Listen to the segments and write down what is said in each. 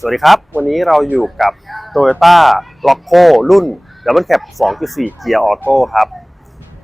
สวัสดีครับ วันนี้เราอยู่กับ Toyota l o c o รุ่น Double Cab 2.4 Gear Auto ครับ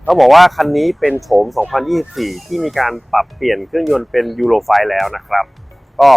เขาบอกว่าคันนี้เป็นโฉม 2024 ที่มีการปรับเปลี่ยนเครื่องยนต์เป็น Euro 5แล้วนะครับ ก็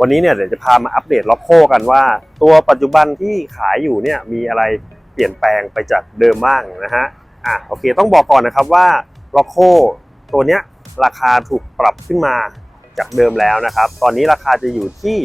วันนี้เนี่ยเดี๋ยวจะพามาอัปเดต l o c o กันว่า ตัวปัจจุบันที่ขายอยู่เนี่ยมีอะไรเปลี่ยนแปลงไปจากเดิมบ้างนะฮะอะโอเคต้องบอกก่อนนะครับว่า l o c o ตัวเนี้ยราคาถูกปรับขึ้นมาจากเดิมแล้วนะครับ ตอนนี้ราคาจะอยู่ที่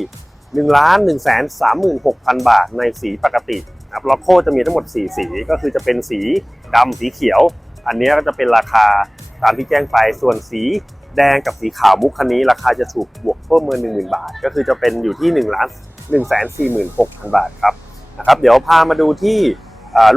1ล้าน1 3 6 0 0 0 บาทในสีปกตินะครับล็อกโคจะมีทั้งหมด 4 สีก็คือจะเป็นสีดำสีเขียว อันนี้ก็จะเป็นราคาตามที่แจ้งไปส่วนสีแดงกับสีขาวมุกคันนี้ ราคาจะถูกบวกเพิ่มเงิน10,000 บาท ก็คือจะเป็นอยู่ที่1ล้าน1 4 6 0 0 0 บาทครับนะครับเดี๋ยวพามาดูที่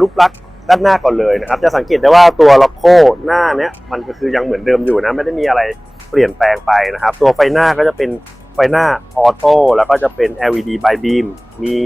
รูปลักษณ์ด้านหน้าก่อนเลยนะครับ จะสังเกตได้ว่าตัวล็อกโคหน้าเนี้ยมันก็คือยังเหมือนเดิมอยู่นะไม่ได้มีอะไรเปลี่ยนแปลงไปนะครับ ตัวไฟหน้าก็จะเป็น ไฟหน้าออโต้แล้วก็จะเป็น LED by beam มี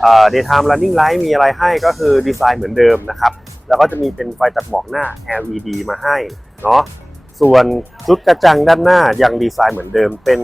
เอ่อ daytime running light มีอะไรให้ก็คือดีไซน์เหมือนเดิมนะครับ แล้วก็จะมีเป็นไฟตัดหมอกหน้า LED มาให้เนาะส่วนชุดกระจังด้านหน้ายังดีไซน์เหมือนเดิม เป็น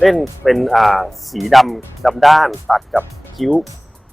เล่นเป็นอ่าสีดำดำด้านตัดกับคิ้ว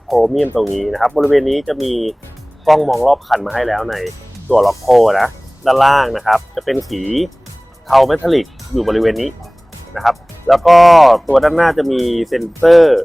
โครเมียมตรงนี้นะครับ บริเวณนี้จะมีกล้องมองรอบคันมาให้แล้วในตัวล็อกโคนะด้านล่างนะครับ จะเป็นสีเทาเมทัลลิกอยู่บริเวณนี้ นะครับ แล้วก็ตัวด้านหน้าจะมีเซ็นเซอร์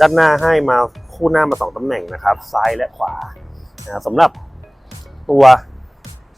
ด้านหน้าให้มาคู่หน้ามาสองตำแหน่งนะครับ ซ้ายและขวานะสำหรับตัว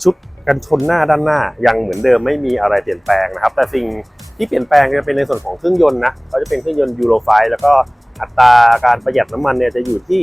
ชุดกันชนหน้าด้านหน้ายังเหมือนเดิมไม่มีอะไรเปลี่ยนแปลงนะครับ แต่สิ่งที่เปลี่ยนแปลงจะเป็นในส่วนของเครื่องยนต์นะก็จะเป็นเครื่องยนต์ยูโรไฟแล้วก็อัตราการประหยัดน้ำมันเนี่ยจะอยู่ที่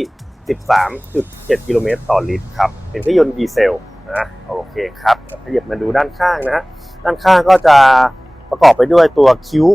13.7 กิโลเมตรต่อลิตรครับ เป็นเครื่องยนต์ดีเซลนะโอเคครับขยับมาดูด้านข้างนะด้านข้างก็จะ ประกอบไปด้วยตัวคิ้ว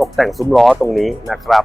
ตกแต่งซุ้มล้อตรงนี้นะครับ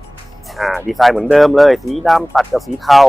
อ่าดีไซน์เหมือนเดิมเลย สีดำตัดกับสีเทา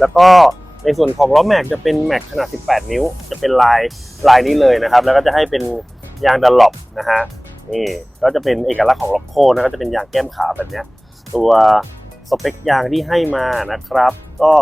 แล้วก็ในส่วนของล้อแม็กจะเป็นแม็กขนาด 18 นิ้ว จะเป็นลายลายนี้เลยนะครับ แล้วก็จะให้เป็นยางดันหลบนะฮะนี่ก็จะเป็นเอกลักษณ์ของล็อกโคนะก็จะเป็นยางแก้มขาแบบนี้ตัวสเปคยางที่ให้มานะครับ ก็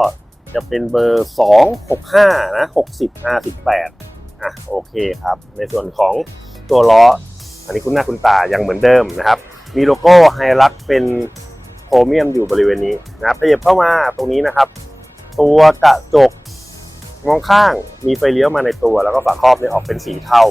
จะเป็นเบอร์ 265 นะ 60 R18 อะโอเคครับ ในส่วนของตัวล้อ อันนี้คุณหน้าคุณตายังเหมือนเดิมนะครับ มีโลโก้ไฮรักเป็นโครเมียมอยู่บริเวณนี้นะครับขยับเข้ามาตรงนี้นะครับ ตัวกระจกมองข้างมีไฟเลี้ยวมาในตัว แล้วก็ฝาครอบเนี่ยออกเป็นสีเทา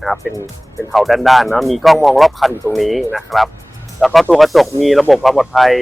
นะครับเป็นเป็นเทาด้านๆนะมีกล้องมองรอบคันอยู่ตรงนี้นะครับ แล้วก็ตัวกระจกมีระบบความปลอดภัย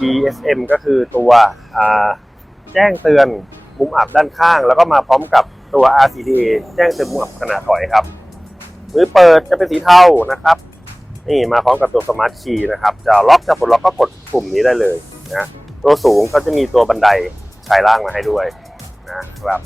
DSM ก็คือตัวแจ้งเตือนมุมอับด้านข้าง แล้วก็มาพร้อมกับตัว RCDA แจ้งเตือนมุมอับขณะถอยครับ มือเปิดจะเป็นสีเทานะครับนี่มาพร้อมกับตัวสมาร์ทคีย์นะครับ จะล็อกจะปลดล็อกก็กดปุ่มนี้ได้เลยนะตัวสูงก็จะมีตัวบันไดชายล่างมาให้ด้วยนะครับ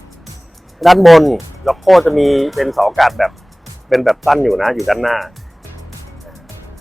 ด้านบนล็อกโคจะมีเป็นเสาอากาศแบบเป็นแบบสั้นอยู่นะอยู่ด้านหน้า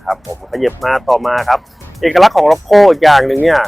ครับผมขยับมาต่อมาครับ เอกลักษณ์ของล็อกโคอีกอย่างหนึ่งเนี่ย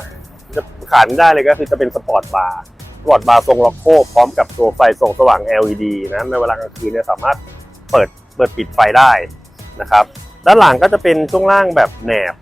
จะขาดไม่ได้เลยก็คือจะเป็นสปอร์ตบาร์สปอร์ตบาร์ทรงล็อกโคพร้อมกับตัวไฟส่องสว่าง LED นะในเวลากลางคืนเนี่ยสามารถเปิด เปิดปิดไฟได้นะครับ ด้านหลังก็จะเป็นช่วงล่างแบบแหนบ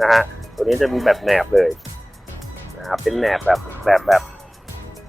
นะฮะตัวนี้จะเป็นแบบแหนบเลยนะครับเป็นแหนบแบบแบบแบบ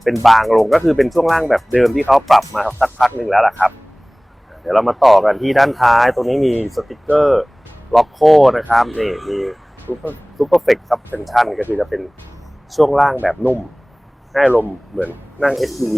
เป็นบางลงก็คือเป็นช่วงล่างแบบเดิมที่เขาปรับมาสักพักหนึ่งแล้วล่ะครับ เดี๋ยวเรามาต่อกันที่ด้านท้าย ตรงนี้มีสติกเกอร์ล็อกโคนะครับนี่มีซูเปอร์ซูเปอร์เฟกซับเทนชั่นก็คือจะเป็นช่วงล่างแบบนุ่ม ให้ลมเหมือนนั่ง SUV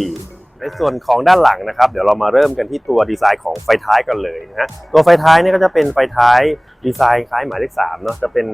ในส่วนของด้านหลังนะครับ เดี๋ยวเรามาเริ่มกันที่ตัวดีไซน์ของไฟท้ายกันเลยนะฮะตัวไฟท้ายเนี่ยก็จะเป็นไฟท้ายดีไซน์คล้ายหมายเลข3เนาะจะเป็น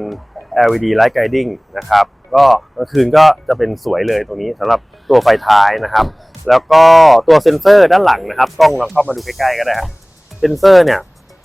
LED light guiding นะครับก็กลางคืนก็จะเป็นสวยเลยตรงนี้สำหรับตัวไฟท้ายนะครับ แล้วก็ตัวเซ็นเซอร์ด้านหลังนะครับกล้องเราเข้ามาดูใกล้ๆก็ได้ครับเซ็นเซอร์เนี่ย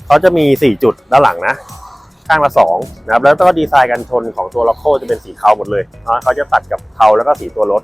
เขาจะมี 4 จุดด้านหลังนะข้างละ2นะครับแล้วก็ดีไซน์กันชนของตัวล็อกโคจะเป็นสีเทาหมดเลยนะเขาจะตัดกับเทาแล้วก็สีตัวรถ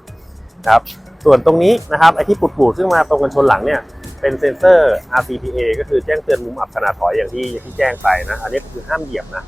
นะครับ ส่วนตรงนี้นะครับไอที่ปูดๆขึ้นมาตรงกันชนหลังเนี่ยเป็นเซ็นเซอร์ RCPA ก็คือแจ้งเตือนมุมอับขนาดถอยอย่างที่อย่างที่แจ้งไปนะ อันนี้ก็คือห้ามเหยียบนะ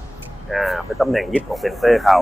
อ่าเป็นตำแหน่งยึดของเซ็นเซอร์เขา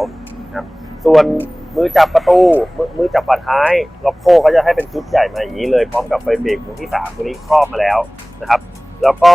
ครับส่วนมือจับประตูมือมือจับฝาท้ายล็อกโคเขาจะให้เป็นชุดใหญ่มาอย่างนี้เลยพร้อมกับไฟเบรกดวงที่3ตัวนี้ครอบมาแล้วนะครับ แล้วก็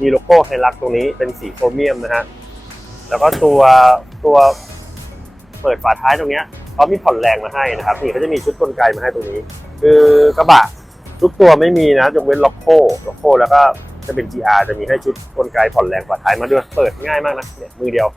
มีโลโก้ไฮลักตรงนี้เป็นสีโครเมียมนะฮะแล้วก็ตัวตัวเปิดฝาท้ายตรงเนี้ย เขามีผ่อนแรงมาให้นะครับนี่เขาจะมีชุดกลไกมาให้ตรงนี้ คือกระบะทุกตัวไม่มีนะยกเว้นล็อกโคล็อกโคแล้วก็จะเป็น GR จะมีให้ชุดกลไกผ่อนแรงกว่าท้ายมาด้วยเปิดง่ายมากนะเนี่ยมือเดียว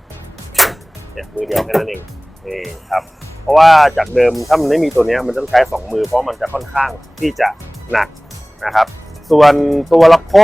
เนี่ยมือเดียวแค่นั้นเองนี่ครับเพราะว่าจากเดิมถ้ามันไม่มีตัวเนี้ยมันต้องใช้สองมือเพราะมันจะค่อนข้างที่จะหนักนะครับ ส่วนตัวล็อกโค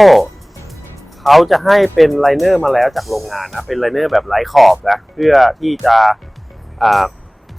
เขาจะให้เป็นไลเนอร์มาแล้วจากโรงงานนะเป็นไลเนอร์แบบไร้ขอบนะเพื่อที่จะ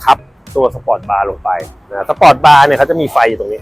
ทับ ตัวสปอร์ตบาร์ลงไปนะสปอร์ตบาร์เนี่ยเขาจะมีไฟอยู่ตรงนี้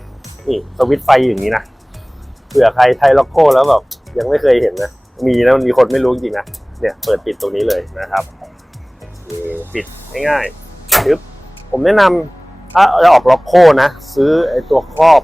นี่สวิตไฟอยู่อย่างนี้นะเผื่อใครไทยล็อกโคแล้วแบบยังไม่เคยเห็นนะ มีนะมีคนไม่รู้จริงนะเนี่ยเปิดปิดตรงนี้เลยนะครับปิดง่ายๆปึ๊บผมแนะนำถ้าจะออกล็อกโคนะ ซื้อไอ้ตัวครอบ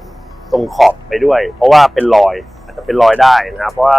ตรงขอบไปด้วย เพราะว่าเป็นรอยอาจจะเป็นรอยได้นะเพราะว่า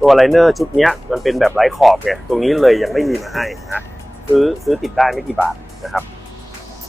ตัวไลเนอร์ชุดนี้มันเป็นแบบไร้ขอบไงตรงนี้เลยยังไม่มีมาให้นะซื้อซื้อติดได้ไม่กี่บาทนะครับ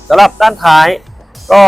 สำหรับด้านท้ายก็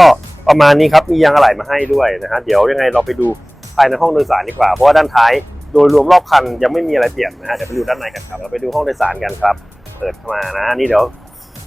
ประมาณนี้ครับมียางอะไหล่มาให้ด้วยนะฮะเดี๋ยวยังไงเราไปดูภายในห้องโดยสารดีกว่าเพราะว่าด้านท้ายโดยรวมรอบคันยังไม่มีอะไรเปลี่ยนนะฮะเดี๋ยวไปดูด้านในกันครับเราไปดูห้องโดยสารกันครับ เปิดเข้ามานะนี่เดี๋ยว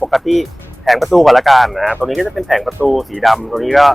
ปกติแผงประตูก่อนละกันนะฮะตรงนี้ก็จะเป็นแผงประตูสีดำตรงนี้ก็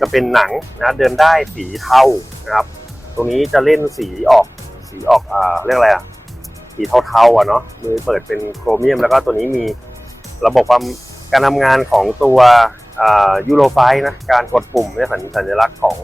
จะเป็นหนังนะเดินได้สีเทานะครับตรงนี้จะเล่นสีออกสีออกอ่าเรียกอะไรอะสีเทาๆอะเนาะมือเปิดเป็นโครเมียมแล้วก็ตัวนี้มีระบบความ การทำงานของตัวยูโรไฟนะการกดปุ่มเนี่ยสัญสญลักษณ์ของ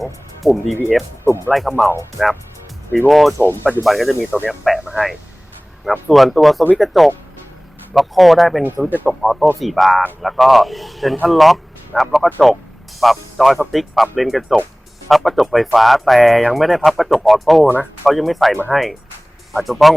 ปุ่ม DPF ปุ่มไล่ขมเหลานะครับ vivo โฉมปัจจุบันก็จะมีตัวเนี้ยแปะมาให้นะครับส่วนตัวสวิตช์กระจกล็อกโคได้เป็นสวิตช์กระจกออโต้สี่บาน แล้วก็เซนทรัลล็อกนะครับล็อกกระจก ปรับจอยสติ๊กปรับเลนกระจก พับกระจกไฟฟ้าแต่ยังไม่ได้พับกระจกออโต้นะเขายังไม่ใส่มาให้ อาจจะต้อง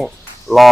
รอ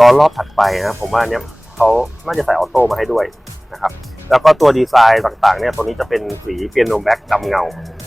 รอรอบถัดไปนะผมว่าเนี้ยเขาน่าจะใส่ออโต้มาให้ด้วย นะครับแล้วก็ตัวดีไซน์ต่างๆเนี่ยตัวนี้จะเป็นสีเปียโนแบ็กดำเงา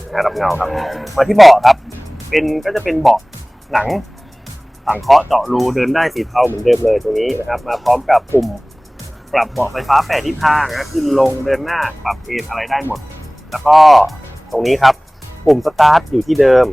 นะดำเงาครับ มาที่เบาะครับ เป็นก็จะเป็นเบาะหนังสังเคราะห์เจาะรูเดินได้สีเทาเหมือนเดิมเลยตรงนี้นะครับ มาพร้อมกับปุ่มปรับเบาะไฟฟ้าแปดทิศทางนะขึ้นลงเดินหน้าปรับเอนอะไรได้หมด แล้วก็ตรงนี้ครับ ปุ่มสตาร์ทอยู่ที่เดิม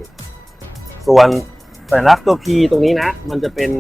ส่วนสัญลักษณ์ตัว P ตรงนี้นะ มันจะเป็น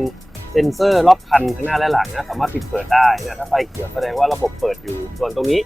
เซ็นเซอร์รอบคันทั้งหน้าและหลังนะสามารถปิดเปิดได้นะถ้าไฟเขียวแสดงว่าระบบเปิดอยู่ ส่วนตรงนี้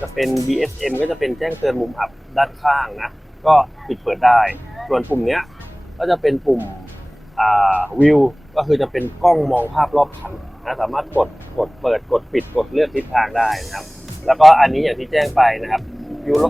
จะเป็น BSM ก็จะเป็นแจ้งเตือนมุมอับด้านข้างนะก็ปิดเปิดได้ ส่วนปุ่มเนี้ยก็จะเป็นปุ่มวิวก็คือจะเป็นกล้องมองภาพรอบคันนะสามารถกดกดเปิดกดปิดกดเลือกทิศทางได้นะครับ แล้วก็อันนี้อย่างที่แจ้งไปนะครับ ยูโร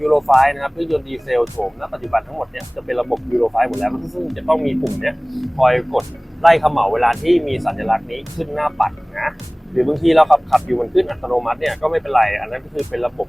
ยูโรไฟนะครับเครื่องยนต์ดีเซลโฉมณปัจจุบันทั้งหมดเนี่ยจะเป็นระบบยูโรไฟหมดแล้วซึ่งจะต้องมีปุ่มเนี้ยคอยกดไล่เขม่าเวลาที่มีสัญลักษณ์นี้ขึ้นหน้าปัดนะหรือบางทีเราขับขับอยู่มันขึ้นอัตโนมัติเนี่ยก็ไม่เป็นไรอันนั้นก็คือเป็นระบบ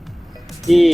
ที่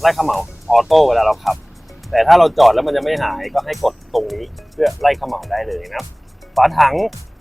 ไล่เขม่าออโต้เวลาเราขับ แต่ถ้าเราจอดแล้วมันจะไม่หายก็ให้กดตรงนี้เพื่อไล่เขม่าได้เลยนะฝาถัง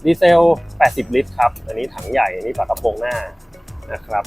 ดีเซล 80 ลิตรครับอันนี้ถังใหญ่อันนี้ฝากระโปรงหน้านะครับ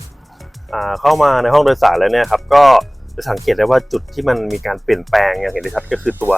เข้ามาในห้องโดยสารแล้วเนี่ยครับก็จะสังเกตได้ว่าจุดที่มันมีการเปลี่ยนแปลงอย่างเห็นได้ชัดก็คือตัว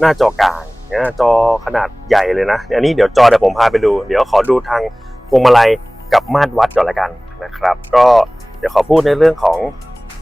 หน้าจอกลางนะจอขนาดใหญ่เลยนะอันนี้เดี๋ยวจอเดี๋ยวผมพาไปดู เดี๋ยวขอดูทางพวงมาลัยกับมาตรวัดก่อนละกันนะครับ ก็เดี๋ยวขอพูดในเรื่องของ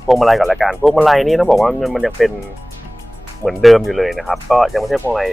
พวงมาลัยก่อนละกันพวงมาลัยนี่ต้องบอกว่ามันมันยังเป็นเหมือนเดิมอยู่เลยนะครับ ก็ยังไม่ใช่พวงมาลัย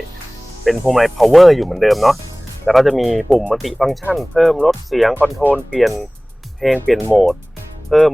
เป็นพวงมาลัย power อยู่เหมือนเดิมเนาะแล้วก็จะมีปุ่มมัลติฟังก์ชัน เพิ่มลดเสียงคอนโทรลเปลี่ยนเพลงเปลี่ยนโหมด เพิ่ม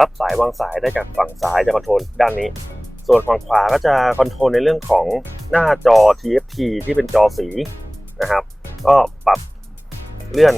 รับสายวางสายได้จากฝั่งซ้ายจะคอนโทรลด้านนี้ ส่วนฝั่งขวาก็จะคอนโทรลในเรื่องของหน้าจอ TFT ที่เป็นจอสีนะครับ ก็ปรับเลื่อน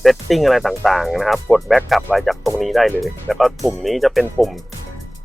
เซตติ้งอะไรต่างๆนะครับ กดแบ็กกลับอะไรจากตรงนี้ได้เลย แล้วก็ปุ่มนี้จะเป็นปุ่ม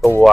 ตัว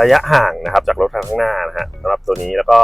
ระยะห่างนะครับ จากรถทางข้างหน้านะฮะสำหรับตัวนี้แล้วก็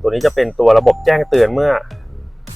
ตัวนี้จะเป็นตัวระบบแจ้งเตือนเมื่อ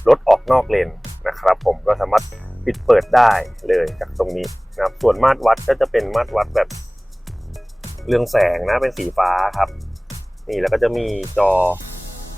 รถออกนอกเลน นะครับ ผมก็สามารถปิดเปิดได้เลยจากตรงนี้นะครับส่วนมาตรวัดก็จะเป็นมาตรวัดแบบเรืองแสงนะเป็นสีฟ้าครับ นี่แล้วก็จะมีจอ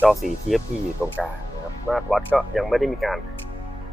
จอสี TFT อยู่ตรงกลางนะครับมาตรวัดก็ยังไม่ได้มีการ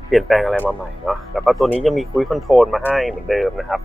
เปลี่ยนแปลงอะไรมาใหม่เนาะแล้วก็ตัวนี้ยังมีคุยคอนโทรลมาให้เหมือนเดิมนะครับ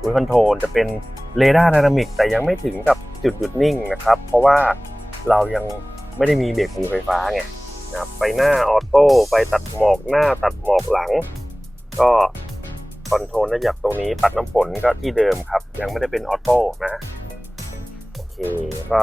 คุยคอนโทรลจะเป็นเรดาร์ไดนามิกแต่ยังไม่ถึงกับจุดหยุดนิ่งนะครับ เพราะว่าเรายังไม่ได้มีเบรกมือไฟฟ้าไง นะครับไฟหน้าออโต้ไฟตัดหมอกหน้าตัดหมอกหลัง ก็คอนโทรลได้จากตรงนี้ปัดน้ำฝนก็ที่เดิมครับ ยังไม่ได้เป็นออโต้นะโอเคก็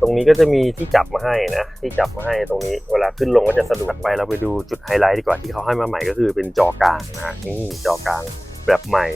ตรงนี้ก็จะมีที่จับมาให้นะ ที่จับมาให้ตรงนี้เวลาขึ้นลงก็จะสะดวกไปเราไปดูจุดไฮไลท์ดีกว่าที่เขาให้มาใหม่ก็คือเป็นจอกลางนะนี่จอกลางแบบใหม่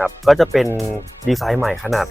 ครับก็จะเป็นดีไซน์ใหม่ขนาด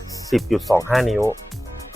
10.25 นิ้ว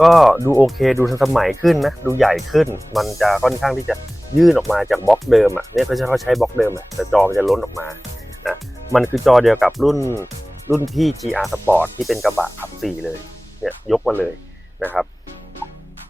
ก็ดูโอเคดูทันสมัยขึ้นนะ ดูใหญ่ขึ้น มันจะค่อนข้างที่จะ ยื่นออกมาจากบล็อกเดิมอะเนี่ยเขาใช้เขาใช้บล็อกเดิมอะแต่จอมันจะล้นออกมานะมันคือจอเดียวกับรุ่นรุ่นพี่ GR Sport ที่เป็นกระบะขับสี่เลยเนี่ยยกมาเลยนะครับ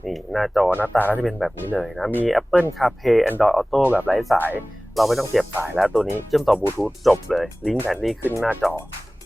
นี่หน้าจอหน้าตาก็จะเป็นแบบนี้เลยนะมี Apple CarPlay Android Auto แบบไร้สาย เราไม่ต้องเสียบสายแล้วตัวนี้เชื่อมต่อบลูทูธจบเลย ลิงก์แผนที่ขึ้นหน้าจอ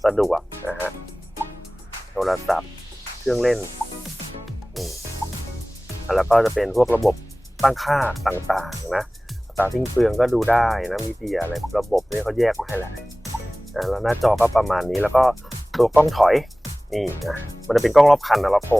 สะดวกนะฮะโทรศัพท์เครื่องเล่นนี่แล้วก็จะเป็นพวกระบบ ตั้งค่าต่างๆนะอัตราสิ้นเปลืองก็ดูได้นะมีเดียอะไรระบบนี้เขาแยกมาให้แล้วนะแล้วหน้าจอก็ประมาณนี้แล้วก็ตัวกล้องถอยนี่นะมันจะเป็นกล้องรอบคันนะล็อกโค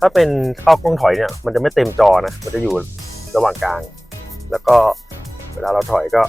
ถ้าเป็นข้ากล้องถอยเนี่ยมันจะไม่เต็มจอนะมันจะอยู่ระหว่างกลาง แล้วก็เวลาเราถอยก็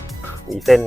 มีเส้น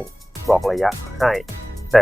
บอกระยะให้ แต่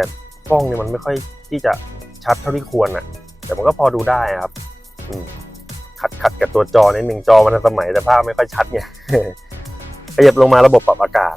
กล้องเนี่ยมันไม่ค่อยที่จะชัดเท่าที่ควรอะแต่มันก็พอดูได้ครับ อืม ขัดขัดกับตัวจอนิดหนึ่งจอมันสมัยแต่ภาพไม่ค่อยชัดไงขยับลงมาระบบปรับอากาศ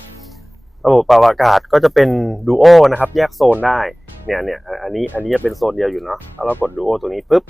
ระบบปรับอากาศก็จะเป็นดูโอนะครับ แยกโซนได้เนี่ยเนี่ยอันนี้อันนี้จะเป็นโซนเดียวอยู่เนาะถ้าเรากดดูโอตัวนี้ปุ๊บ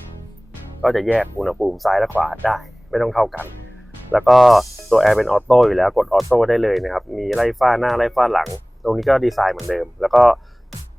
ก็จะแยกอุณหภูมิซ้ายและขวาได้ ไม่ต้องเท่ากัน แล้วก็ตัวแอร์เป็นออโต้อยู่แล้วกดออโต้ได้เลยนะครับ มีไล่ฟ้าหน้าไล่ฟ้าหลัง ตรงนี้ก็ดีไซน์เหมือนเดิม แล้วก็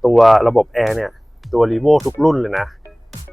ตัวระบบแอร์เนี่ยตัวรีโวทุกรุ่นเลยนะ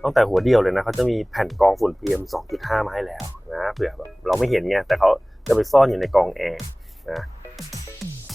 ตั้งแต่หัวเดียวเลยนะเขาจะมีแผ่นกองฝุ่น PM 2.5 มาให้แล้วนะเผื่อแบบเราไม่เห็นไงแต่เขาจะไปซ่อนอยู่ในกองแอร์นะ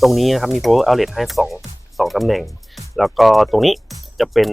ตรงนี้นะครับมี power outlet ให้ 2 2ตำแหน่ง แล้วก็ตรงนี้จะเป็น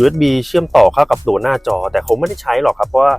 USB เชื่อมต่อเข้ากับตัวหน้าจอ แต่คงไม่ได้ใช้หรอกครับเพราะว่า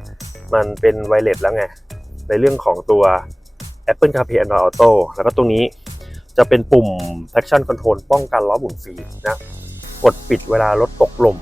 มันเป็นไวเลสแล้วไง ในเรื่องของตัว Apple CarPlay Android Auto แล้วก็ตรงนี้จะเป็นปุ่ม traction control ป้องกันล้อหมุนฟรีนะ กดปิดเวลารถตกลม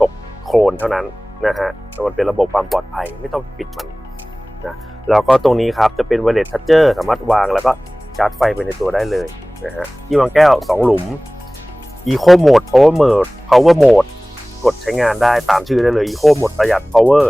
ตกโคลนเท่านั้น นะฮะมันเป็นระบบความปลอดภัยไม่ต้องปิดมันนะแล้วก็ตรงนี้ครับจะเป็น wireless charger สามารถวางแล้วก็ชาร์จไฟไปในตัวได้เลยนะฮะที่วางแก้ว 2 หลุม Eco Mode Power Mode Power Mode กดใช้งานได้ตามชื่อได้เลย Eco Mode ประหยัด Power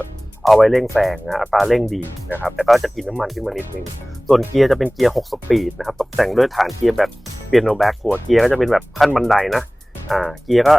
เอาไว้เร่งแซงนะอัตราเร่งดีนะครับแต่ก็จะกินน้ำมันขึ้นมานิดนึง ส่วนเกียร์จะเป็นเกียร์ 6 สปีดนะครับตกแต่งด้วยฐานเกียร์แบบเปียโนแบ็กหัวเกียร์ก็จะเป็นแบบขั้นบันไดนะอ่าเกียร์ก็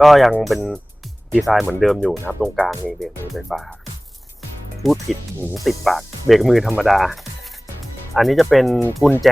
ก็ยังเป็น ดีไซน์เหมือนเดิมอยู่นะครับ ตรงกลางนี่เบรกมือไฟฟ้าพูดผิดหืติดปากเบรกมือธรรมดา อันนี้จะเป็นกุญแจ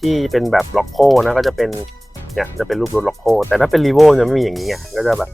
ที่เป็นแบบล็อกโคนะก็จะเป็นเนี่ยจะเป็นรูปรถล็อกโคแต่ถ้าเป็นรีโวจะไม่มีอย่างนี้ไงก็จะแบบ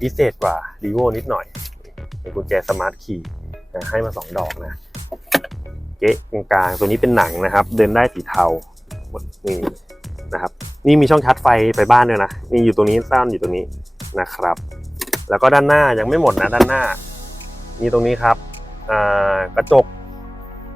พิเศษกว่ารีโวนิดหน่อยเป็นกุญแจสมาร์ทคีย์นะให้มาสองดอกนะเก๊ะตรงกลางตัวนี้เป็นหนังนะครับ เดินได้สีเทานี่นะครับ นี่มีช่องชาร์จไฟไปบ้านด้วยนะนี่อยู่ตรงนี้ซ่อนอยู่ตรงนี้นะครับ แล้วก็ด้านหน้ายังไม่หมดนะด้านหน้า มีตรงนี้ครับกระจก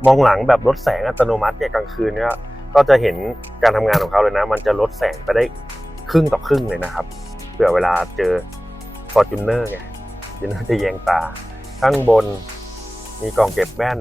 มองหลังแบบลดแสงอัตโนมัติเนี่ยกลางคืนเนี่ยก็จะเห็นการทำงานของเขาเลยนะ มันจะลดแสงไปได้ครึ่งต่อครึ่งเลยนะครับเผื่อเวลาเจอ f o r t u n e r ไง f o r t u n e r จะแยงตา ข้างบนมีกล่องเก็บแว่น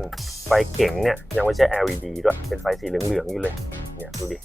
ไฟเก๋งเนี่ยยังไม่ใช่ LED ด้วย เป็นไฟสีเหลืองๆอยู่เลยเนี่ยดูดิ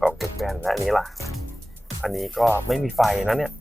กล่องเก็บแว่นและอันนี้ล่ะ อันนี้ก็ไม่มีไฟนะเนี่ย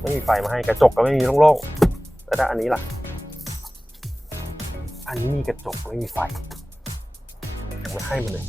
ไม่มีไฟมาให้กระจกก็ไม่มีโล่งๆแล้วถ้าอันนี้ล่ะ อันนี้มีกระจกไม่มีไฟยังไม่ให้มันเลย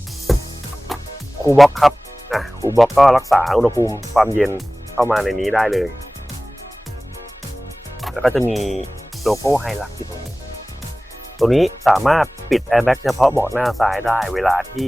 คูลบ็อกครับอะคูลบ็อกก็รักษาอุณหภูมิความเย็นเข้ามาในนี้ได้เลย แล้วก็จะมีโลโก้ไฮลักที่ตรงนี้ ตัวนี้สามารถปิดแอร์แบ็กเฉพาะเบาะหน้าซ้ายได้เวลาที่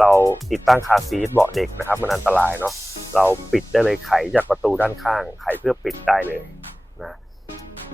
เราติดตั้งคาร์ซีทเบาะเด็กนะครับมันอันตรายเนาะเราปิดได้เลยไขจากประตูด้านข้าง ไขเพื่อปิดได้เลยนะ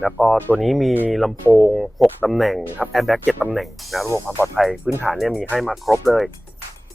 แล้วก็ตัวนี้มีลำโพง 6 ตำแหน่งครับแอร์แบ็ก7ตำแหน่งนะระบบความปลอดภัยพื้นฐานเนี่ยมีให้มาครบเลย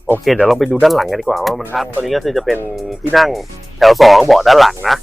โอเค เดี๋ยวเราไปดูด้านหลังกันดีกว่าว่ามันครับตัวนี้ก็คือจะเป็นที่นั่งแถวสองเบาะด้านหลังนะ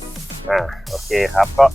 อ่าโอเคครับก็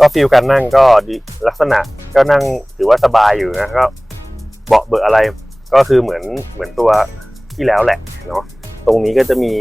ก็ฟิลการนั่งก็ดีลักษณะก็นั่งถือว่าสบายอยู่นะก็เบาะเบอร์อะไรก็คือเหมือนเหมือนตัว ที่แล้วแหละเนาะตรงนี้ก็จะมี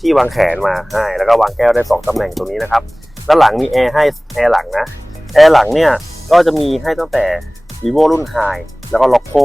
ที่วางแขนมาให้แล้วก็วางแก้วได้สองตำแหน่งตรงนี้นะครับด้านหลังมีแอร์ให้แอร์หลังนะแอร์หลังเนี่ยก็จะมีให้ตั้งแต่ vivo รุ่น high แล้วก็ loco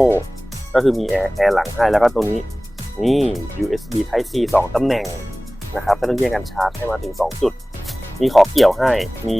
ก็คือมีแอร์แอร์หลังให้แล้วก็ตรงนี้นี่ USB Type C สองตำแหน่งนะครับไม่ต้องแยกกันชาร์จให้มาถึงสองจุด มีขอเกี่ยวให้มี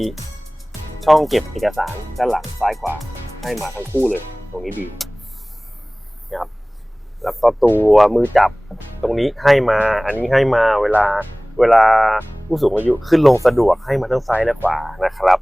ช่องเก็บเอกสารด้านหลังซ้ายขวาให้มาทั้งคู่เลย ตรงนี้ดี แล้วก็ตัวมือจับตรงนี้ให้มา อันนี้ให้มาเวลาเวลาผู้สูงอายุขึ้นลงสะดวกให้มาทั้งซ้ายและขวานะครับ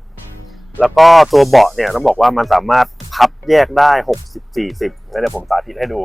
แล้วก็ตัวเบาะเนี่ยต้องบอกว่ามันสามารถพับแยกได้ 60 40งั้นเดี๋ยวผมสาธิตให้ดู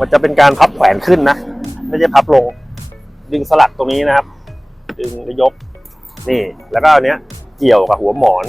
มันจะเป็นการพับแขวนขึ้นนะ ไม่ใช่พับลง ดึงสลักตรงนี้นะครับ ดึงแล้วยก นี่ แล้วก็อันเนี้ยเกี่ยวกับหัวหมอน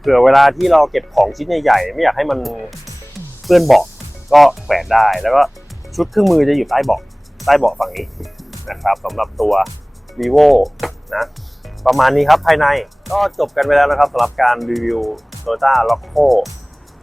เผื่อเวลาที่เราเก็บของชิ้นใหญ่ๆไม่อยากให้มันเปื้อนเบาะก็แขวนได้แล้วก็ ชุดเครื่องมือจะอยู่ใต้เบาะใต้เบาะฝั่งนี้นะครับสำหรับตัว vivo นะประมาณนี้ครับภายในก็จบกันไปแล้วนะครับสำหรับการรีวิว Toyota l o c o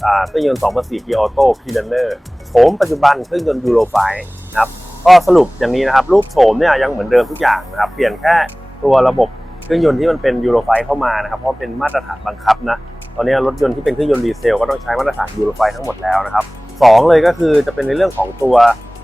อ่าเครื่องยนต์ 2 4 Gear Auto p r e d e r โฉมปัจจุบันเครื่องยนต์ Euro 5นะครับก็สรุปอย่างนี้นะครับ รูปโฉมเนี่ยยังเหมือนเดิมทุกอย่างนะครับ เปลี่ยนแค่ตัวระบบเครื่องยนต์ที่มันเป็น Euro 5เข้ามานะครับ เพราะเป็นมาตรฐานบังคับนะ ตอนนี้รถยนต์ที่เป็นเครื่องยนต์ดีเซลก็ต้องใช้มาตรฐาน Euro 5ทั้งหมดแล้วนะครับ สองเลยก็คือจะเป็นในเรื่องของตัว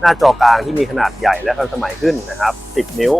หน้าจอกลางที่มีขนาดใหญ่และทันสมัยขึ้นนะครับ 10 นิ้ว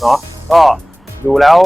เนาะก็ดูแล้ว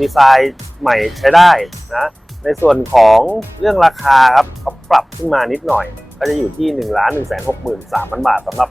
ดีไซน์ใหม่ใช้ได้นะในส่วนของเรื่องราคาครับเขาปรับขึ้นมานิดหน่อย ก็จะอยู่ที่1นึ่งล้านหนึ่งแสนหกหมื่นสามพันบาทสำหรับ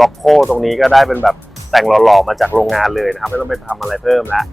ล็อกโคตรงนี้ก็ได้เป็นแบบแต่งหล่อๆมาจากโรงงานเลยนะครับ ไม่ต้องไปทำอะไรเพิ่มแล้ว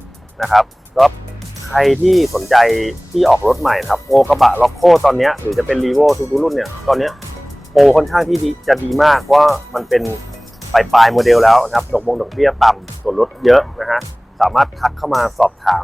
นะครับก็ใครที่สนใจที่ออกรถใหม่นะครับโอกระบะล็อกโคตอนนี้หรือจะเป็นรีโวทุกรุ่นเนี่ยตอนนี้ โปรค่อนข้างที่ดีจะดีมากว่ามันเป็นปลายปลายโมเดลแล้วนะครับ ดอกบงดอกเบี้ยต่ำส่วนลดเยอะนะฮะ สามารถทักเข้ามาสอบถาม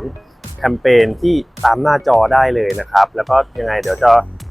แคมเปญที่ตามหน้าจอได้เลยนะครับ แล้วก็ยังไงเดี๋ยวจะ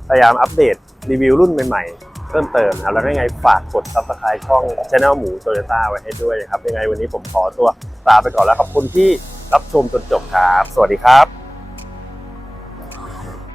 พยายามอัปเดตรีวิวรุ่นใหม่ๆ เพิ่มเติมนะครับ แล้วก็ยังไงฝากกด subscribe ช่อง Channel หมูโตโยต้าไว้ให้ด้วยนะครับ ยังไงวันนี้ผมขอตัวลาไปก่อนแล้วขอบคุณที่รับชมจนจบครับ สวัสดีครับ